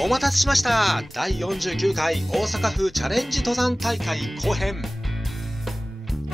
お待たせしました。第49回大阪府チャレンジ登山大会後編。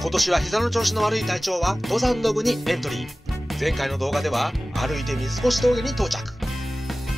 今年は膝の調子の悪い隊長は登山の部にエントリー。前回の動画では歩いて水越峠に到着。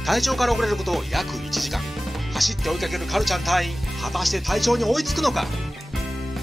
隊長から遅れること約1時間。走って追いかけるカルちゃん隊員果たして隊長に追いつくのか。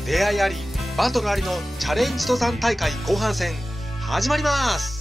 出会いありバトルありのチャレンジ登山大会後半戦始まります。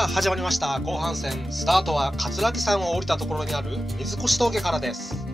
さあ始まりました。後半戦スタートは桂木山を降りたところにある水越峠からです。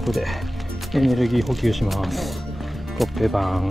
ここでエネルギー補給します。コッペ板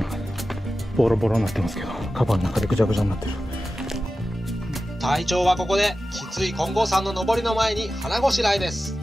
ボロボロになってますけどカバンの中でぐちゃぐちゃになってる。隊長はここできつい金剛山の登りの前に腹ごしらえです。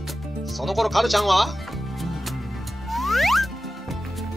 その頃カルちゃんは？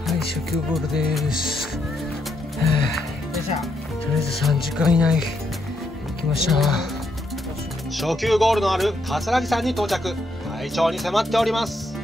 はい初級ゴールです。はあとりあえず3時間以内来ました初級ゴールのある桂木山に到着。隊長に迫っております。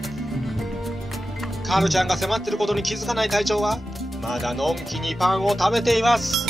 カルちゃんが迫ってることに気づかない隊長はまだのんきにパンを食べています。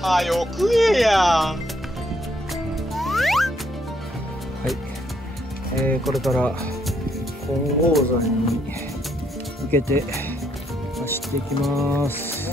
はよ食えや。はい、えー、これから金剛山に向けて走っていきます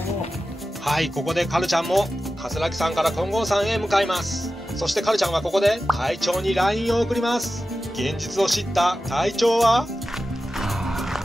はいここでカルちゃんも桂木山から金剛山へ向かいます。そしてカルちゃんはここで隊長に LINE を送ります。現実を知った隊長は？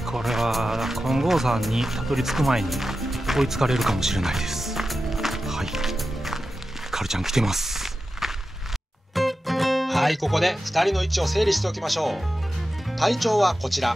これは金剛山にたどり着く前に追いつかれるかもしれないです。はい。カルちゃん来てます。はいここで2人の位置を整理しておきましょう。隊長はこちら。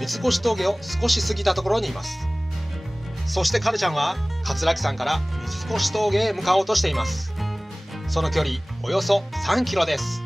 三越峠を少し過ぎたところにいますそしてカルちゃんは桂木山から三越峠へ向かおうとしています。その距離およそ3キロです。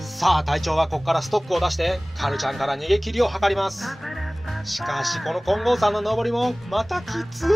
さあ隊長はここからストックを出してカルちゃんから逃げ切りを図ります。しかしこの金剛山の登りもまたきつい。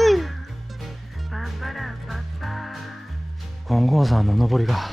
金剛山の登りが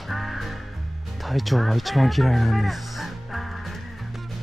隊長は一番嫌いなんです。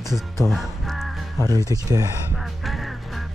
ずっと歩いてきて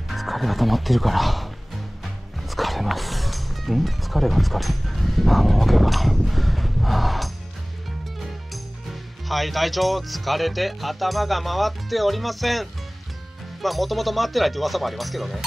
疲れが溜まってるから。疲れます。ん？疲れが疲れ。ああもうわけかな。あはい隊長。疲れて頭が回っておりません。まあもともと回ってないって噂もありますけどね。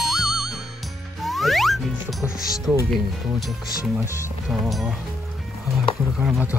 水越峠に到着しました。はいこれからまた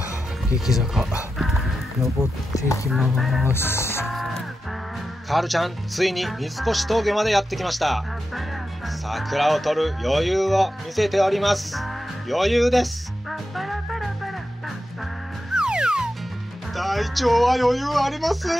激坂登っていきますカールちゃんついに水越峠までやってきました。桜を撮る余裕を見せております。余裕です。隊長は余裕ありません。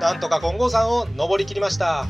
なんとか金剛山を登りきりました。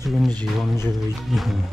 12時42分。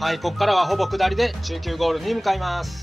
はいここからはほぼ下りで中級ゴールに向かいます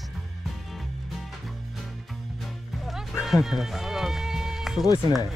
すごいですね。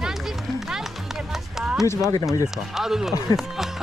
何時何時に出ました？YouTube 上げてもいいですか？あ、どうぞ。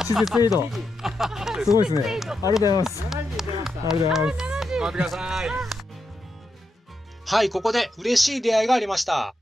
施設移動。すごいですね。ありがとうございます。ありがとうございます。待ってください。はいここで嬉しい出会いがありました。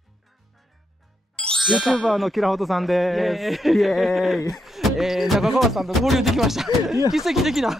YouTuber のキラホトさんです。イエーイ。えー、中川さんと合流できました。奇跡的な。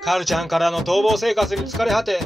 カールちゃんからの逃亡生活に疲れ果て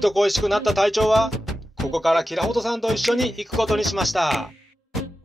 人恋しくなった隊長はここからキラホトさんと一緒に行くことにしました。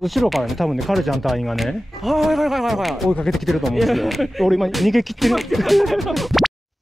後ろからね多分ねカルちゃん隊員がねはいはいはいはいはい。追いかけてきてると思うんですよ。俺今逃げ切ってる。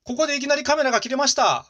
ここでいきなりカメラが切れました。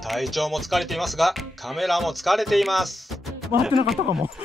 隊長も疲れていますがカメラも疲れています。回ってなかったかも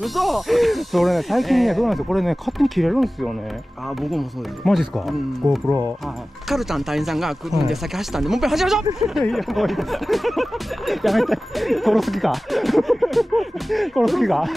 嘘。それね最近ねどうなんですよ。これね勝手に切れるんですよね。あ僕もそうです。マジっすか？うん。GoPro はいカルタン隊員さんが来るんで先走ったんでもう一回走りましょう。いやもういいです。やめて。殺す気か。殺す気か。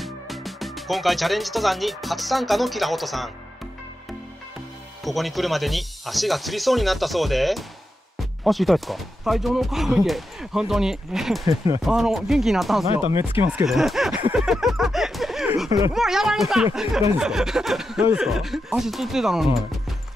今回チャレンジ登山に初参加のキラホトさん。ここに来るまでに足がつりそうになったそうで。足痛いっすか？隊長の顔見て本当に。あの元気になったんですよ。目つきますけどもうやられた大丈夫ですか？大丈夫ですか？足つってたのに、はい。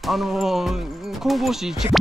あのー、神々しいチェック。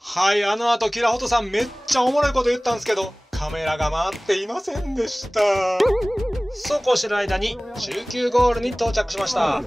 はいあの後キラホトさんめっちゃおもろいこと言ったんですけどカメラが回っていませんでした。そうこうしてる間に19ゴールに到着しました。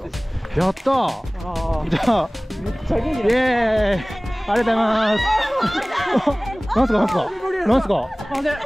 やったー。じゃあめっちゃ元気イエーイ。ありがとうございます。なんすかなんすか？なんすか？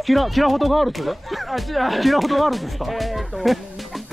キラキラフォトガールズ？キラフォトガールズですか？えっと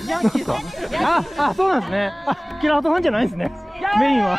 ヤンキーさん。ああそうなんですね。あキラフォトさんじゃないんですね。メインは。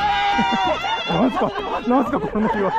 なんすか？なんすか？このノリは。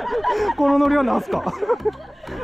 このノリはなんすか？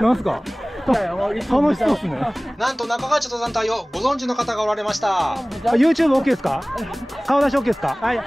なんすか？楽しそうですね。なんと中川町登山隊をご存知の方がおられました。あ YouTube OK ですか？顔出し OK ですか？はい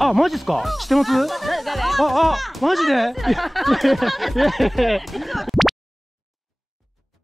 あマジっすか？知ってます？ああマジで？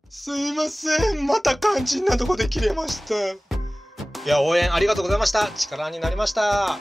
すいません。また肝心なとこで切れました。いや応援ありがとうございました。力になりました。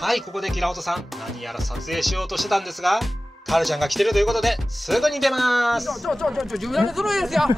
はいここでキラオトさん。何やら撮影しようとしてたんですがカルちゃんが来てるということですぐに出ます。ちょちょちょちょ自分でずるいですよ。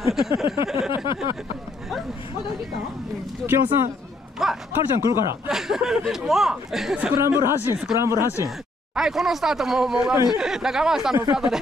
キラさんはカルちゃん来るから。いもう。スクランブル発進スクランブル発進はいこのスタートもうもう中川さんのスタートで。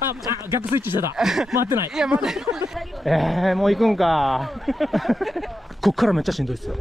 ああ逆スイッチしてた。待ってない。いや待ってえー、もう行くんか。こっからめっちゃしんどいっすよ。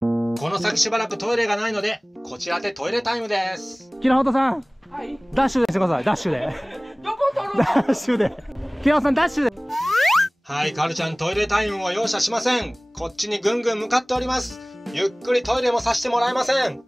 この先しばらくトイレがないのでこちらでトイレタイムです。キラホトさん。はい。ダッシュでしてください。ダッシュで。どこ取るダッシュで。キラさんダッシュではいカルちゃんトイレタイムを容赦しません。こっちにぐんぐん向かっております。ゆっくりトイレもさせてもらえません。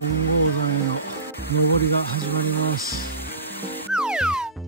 登りが始まります。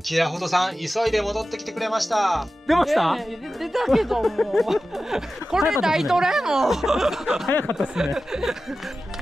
キラホトさん急いで戻ってきてくれました。出ました、えー出たけども。うこれ大トレも。う早かったですね。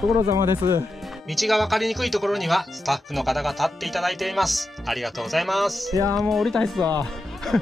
ご苦労様です道が分かりにくいところにはスタッフの方が立っていただいています。ありがとうございます。いやーもう降りたいっすわ。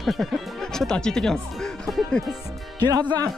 ちょっとあっち行ってきます。キラハトさん。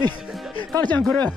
カルちゃん来る。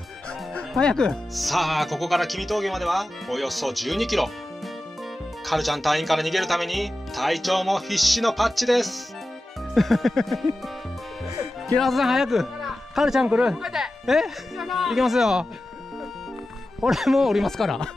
早く。さあここから君峠まではおよそ12キロ。カルちゃん隊員から逃げるために隊長も必死のパッチです。キラハトさん早く。カルちゃん来る。え？行きますよ俺もう降りますから。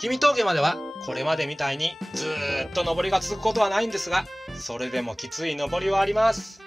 君峠まではこれまでみたいにずーっと登りが続くことはないんですがそれでもきつい登りはあります。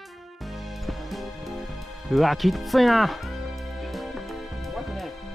うわきっついな。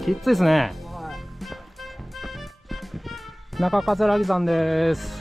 きっついですね。中桂木山です。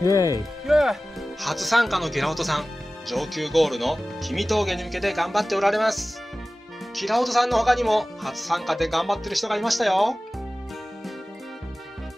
イエーイ。初参加のキラオトさん上級ゴールの君峠に向けて頑張っておられます。キラオトさんの他にも初参加で頑張ってる人がいましたよ。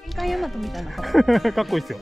戦艦ヤマトみたいな顔かっこいいっすよ。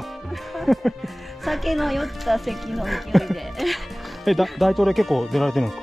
酒の酔った席の勢いで。えだ大統領結構出られてるんで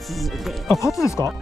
すか？初であ初ですか？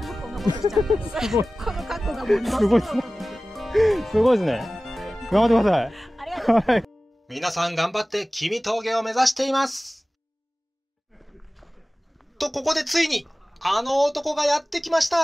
すごいこの格好がもうす。ごい。っすね。すごいですね。頑張ってください。ありがとう。はい。皆さん頑張って君峠を目指していますとここでついにあの男がやってきました。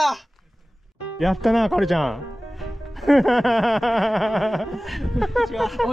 やったなカルちゃん。こん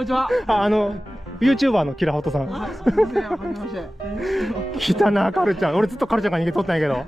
にちは。あ あの YouTuber のキラホトさん。あすみませんはじめまして。来たなカルちゃん。俺ずっとカルちゃんが逃げとったんやけど。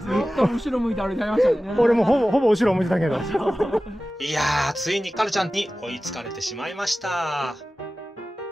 ずっと後ろ向いて歩いてありましたね。俺もうほぼほぼ後ろ向いてたけど。いやーついにカルちゃんに追いつかれてしまいました。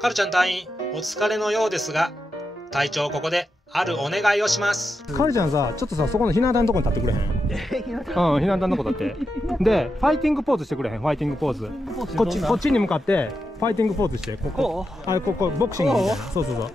カルちゃん隊員お疲れのようですが隊長ここであるお願いをします。カルちゃんさちょっとさそこのひな壇のとこに立ってくれへん？うんひな壇のとこ立って。で ファイティングポーズしてくれへん？ファイティングポーズ。こっちこっちに向かってファイティングポーズしてここ。あここボクシングそうそうそう。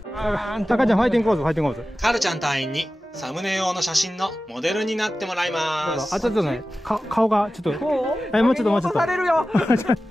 タカちゃんファイティングポーズファイティングポーズ。カルちゃん隊員にサムネ用の写真のモデルになってもらいます。あちょっとねか顔がちょっと。えもうちょっともうちょっと。されるよ。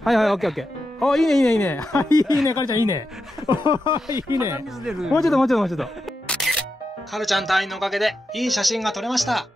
はいはいオッケーオッケー。あいいねいいねいいね。はいいいねカルちゃんいいね。いいね。もうちょっともうちょっともうちょっとカルちゃん隊員のおかげでいい写真が撮れました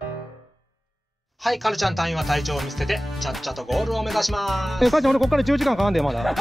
はいカルちゃん隊員は隊長を見捨ててちゃっちゃとゴールを目指しますえ、母ちゃん、俺こっから10時間かかんで、まだ。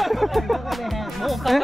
え、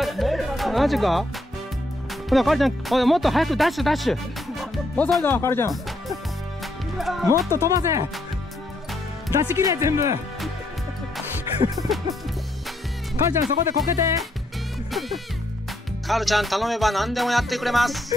マジか？ほら、かるちゃん、おい、もっと早くダッシュ、ダッシュ。遅いぞ、かるちゃん。もっと飛ばせ。出し切れ、全部。かるちゃん、そこでこけて。カルちゃん頼めば何でもやってくれます。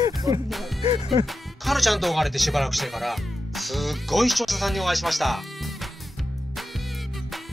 カルちゃんと別れてしばらくしてからすっごい視聴者さんにお会いしました。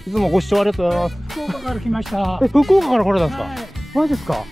いつもご視聴ありがとうございます。福岡から来ました。はえ福岡から来られたんですか、い。マジですか？はい。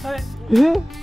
え？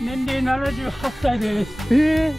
年齢78歳です。え？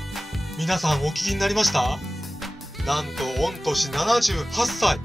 皆さんお聞きになりました？なんと御年78歳。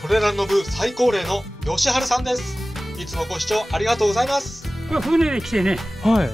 トレランの部最高齢の吉春さんです。いつもご視聴ありがとうございます。これ船で来てね、はい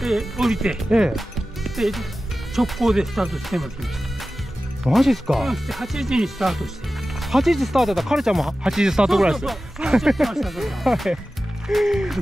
で降りて、えで直行でスタートしてます。えマジですか？そして8時にスタートして。8時スタートだっカルちゃんも8時スタートぐらいです。そうよそう。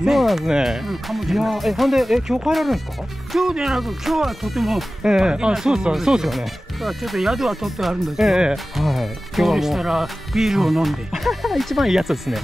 なんですね。うん、い。やえほんでえ今日帰られるんですか？今日でなく、今日はとても、ええ。まあそうですよそうですよね。ちょっと宿は取ってあるんですけど、ええはい。今今日したらビールを飲んで、一番いいやつですね。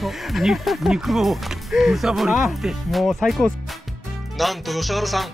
肉をむさぼり食って、もう最高ですなんと吉春さん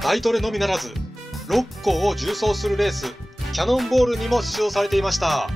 大トレのみならず6個を重走するレースキャノンボールにも出場されていました。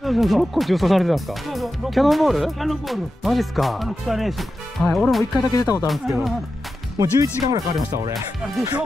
そうそうそう6個重走されてたんですか？そうそうキャノンボール？キャノンボール。マジっすあのか2レース。はい俺も1回だけ出たことあるんですけど。もあう11時間ぐらいかかりました俺。あでしょ？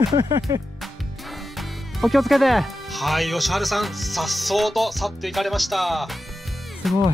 お気をつけて。はい吉春さんさっそうと去っていかれました。すごい。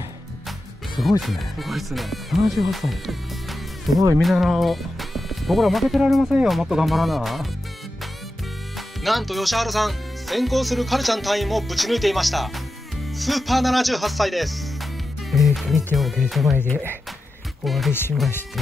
すごいですね。すごいですね。78歳。すごいみんなの僕ら負けてられませんよもっと頑張らな。なんと吉春さん先行するカルちゃん隊員もぶち抜いていました。スーパー78歳です。えー、見てをゲート前で終わりしまして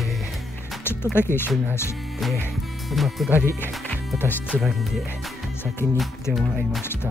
ちょっとだけ一緒に走って今下り私辛いんで先に行ってもらいました。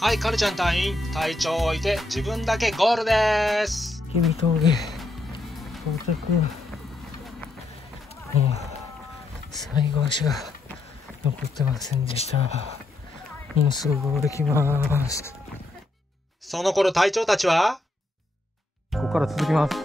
はいカルちゃん隊員体調を置いて自分だけゴールです。君峠到着もう最後足が残ってませんでした。もうすぐゴール来ます。その頃隊長たちは？ここから続きます。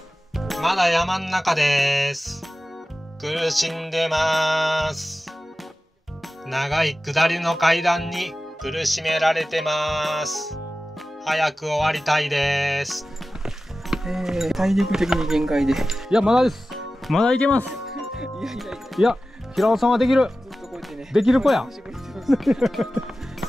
まだ山ん中です。苦しんでます。長い下りの階段に苦しめられてます。早く終わりたいです。えー、体力的に限界で。いいやまだです。まだいけます。やいやいや、いや平尾さんはできる。ずっとこうやってね。できる子や。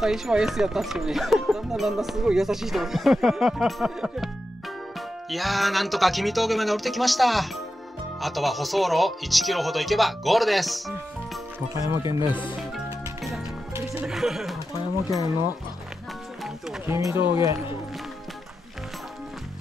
最初は S やったんですよね。だんだんだんだんすごい優しい人。いやーなんとか君峠まで降りてきました。あとは舗装路を1キロほど行けばゴールです。和歌山県です。和歌山県の君峠。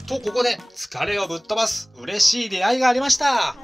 とここで疲れをぶっ飛ばす嬉しい出会いがありました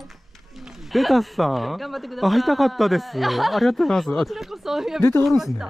レタスさん？頑張ってください。会いたかったです。ありがとうございます。こちらこそ出てはるんですね。は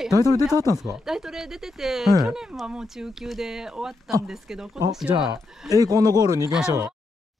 い。あ大統領出てはったんですか？大トレ出てて、はい。去年はもう中級で終わったんですけど、今あ年は。じゃあ栄光のゴールに行きましょ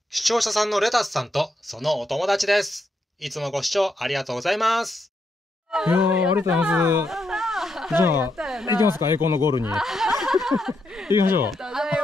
視聴者さんのレタスさんとそのお友達です。いつもご視聴ありがとうございます。ういやーありがとうございます。じゃあ行きますか栄光のゴールに。行きましょう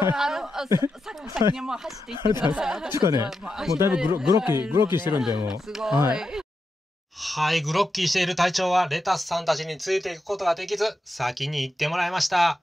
あのあささ先にもう走っていってください。ちょっとねもうだいぶグログロッキーグロッキーしてるんでもうすごい。はいはい、グロッキーしている隊長はレタスさんたちについていくことができず、先に行ってもらいました。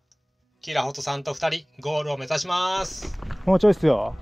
キラホトさんと二人、ゴールを目指します。もうちょいっすよ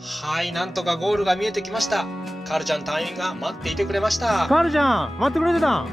はい、なんとかゴールが見えてきました。カルちゃん隊員が待っていてくれました。カールちゃん待ってくれてたん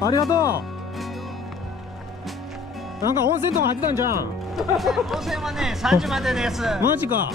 ありがとうなんか温泉とか入ってたんじゃん 温泉はね3時までです。マジか。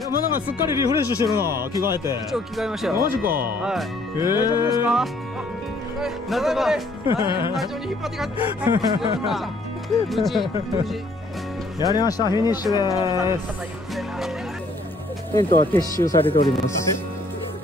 いうなんかすっかりリフレッシュしてるな着替えて。一応着替えましたよ。マジか。はい。へえ大丈夫ですか？なんとか。体調に引っ張ってかって。無事、無事。やりましたフィニッシュです。テントは撤収されております。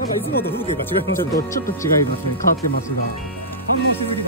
なんかいつもと風景が違いますちょっとちょっと違いますね。変わってますが。反応しすぎても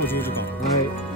う10時間はい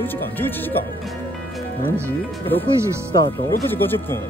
10時間11時間何時 ?6 時スタート？6時50分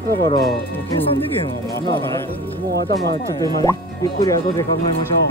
だから、計算できへんわもうまあ頭がねもう頭ちょっと今ねゆっくり後で考えましょ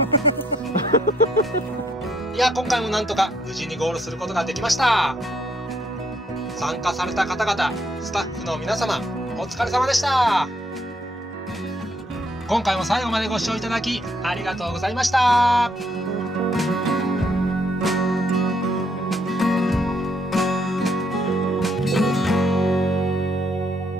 う いや、今回もなんとか無事にゴールすることができました。参加された方々、スタッフの皆様、お疲れ様でした。今回も最後までご視聴いただき、ありがとうございました。